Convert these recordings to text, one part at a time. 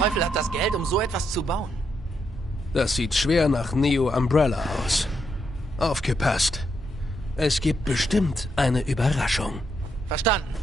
Teufel hat das Geld, um so etwas zu bauen? Das sieht schwer nach Neo Umbrella aus. Aufgepasst. Es gibt bestimmt eine Überraschung. Verstanden.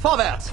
Vorwärts!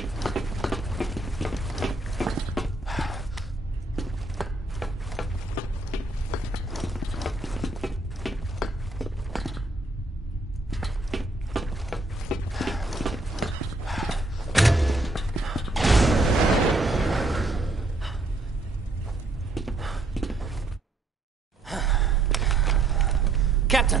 Captain!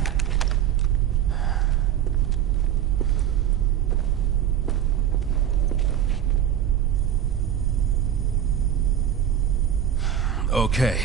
Okay.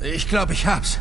Ich glaube, ich hab's.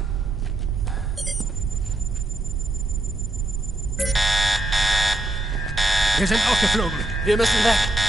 Wir sind aufgeflogen. Wir müssen weg.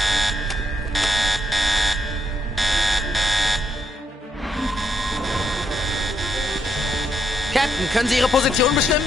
Captain, können Sie Ihre Position bestimmen?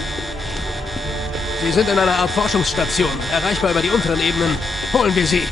Sie sind in einer Art Forschungsstation, erreichbar über die unteren Ebenen. Holen wir sie.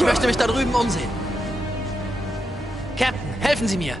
Ich möchte mich da drüben umsehen. Captain, helfen Sie mir.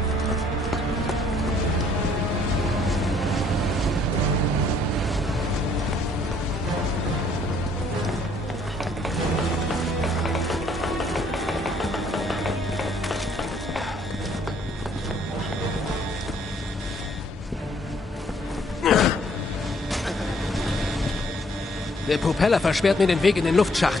Der Propeller versperrt mir den Weg in den Luftschacht.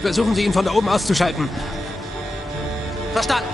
Versuchen Sie ihn von da oben auszuschalten. Verstanden.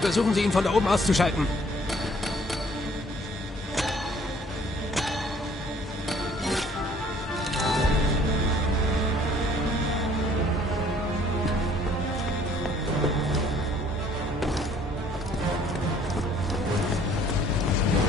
Versuchen Sie ihn von da oben auszuschalten.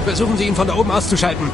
Versuchen Sie ihn von da oben auszuschalten.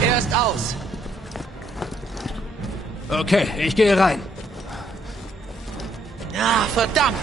Er ist aus. Okay, ich gehe rein. Ja, verdammt.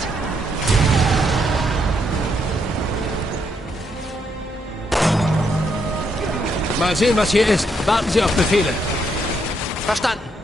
Mal sehen, was hier ist. Warten Sie auf Befehle. Verstanden.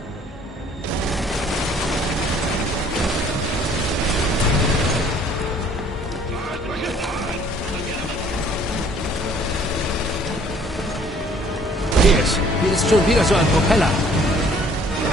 Ist schon wieder so ein Propeller.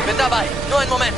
Bin dabei. Nur einen Moment.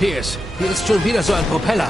Pierce, hier ist schon wieder so ein Propeller.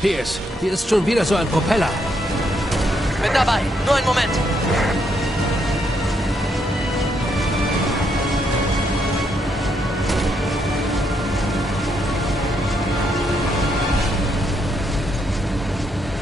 Pierce, hier ist schon wieder so ein Propeller. Bin dabei, nur einen Moment.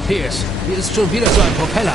Pierce, hier ist schon wieder so ein Propeller.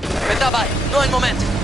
Bin dabei, nur einen Moment.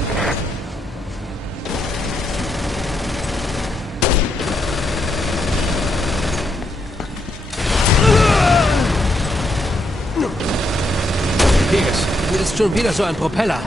Ist schon wieder so ein Propeller.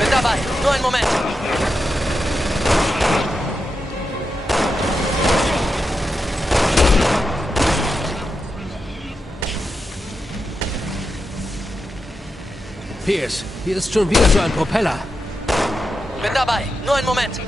Bin dabei. Nur einen Moment. Pierce, hier ist schon wieder so ein Propeller. Bin dabei. Nur einen Moment.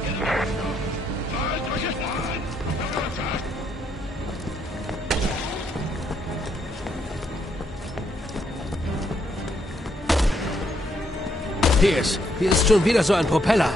Pierce, hier ist schon wieder so ein Propeller.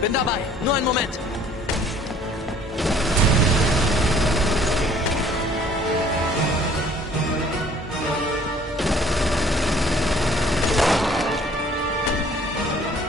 Bin dabei. Nur einen Moment.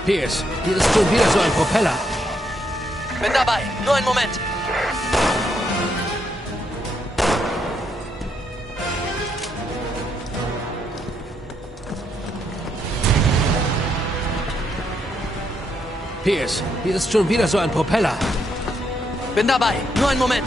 Pierce, hier ist schon wieder so ein Propeller. Bin dabei. Nur einen Moment. Pierce, hier ist schon wieder so ein Propeller. Bin dabei. Nur einen Moment.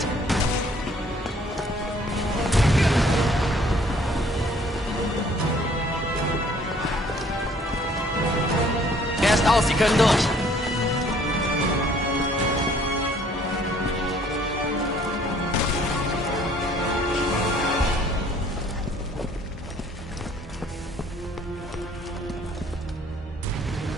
Er ist aus. Sie können durch.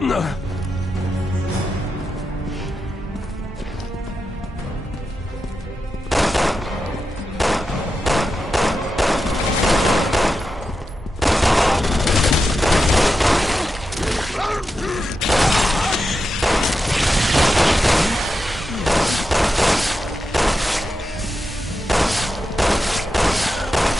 な。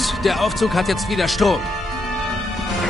Pierce, der Aufzug hat jetzt wieder Strom.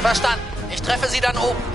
Verstanden. Ich treffe Sie dann oben.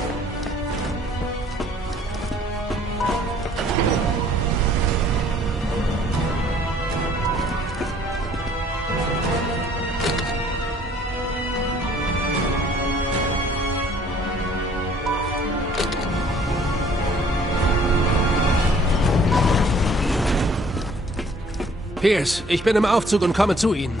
Pierce, ich bin im Aufzug und komme zu Ihnen.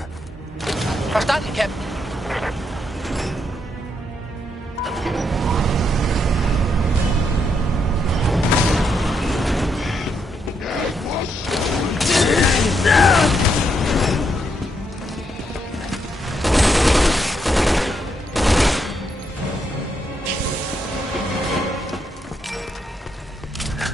Verstanden, Captain.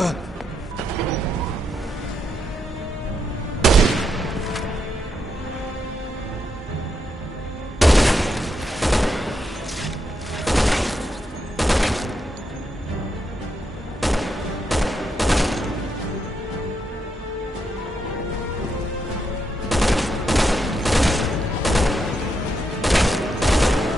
Uh.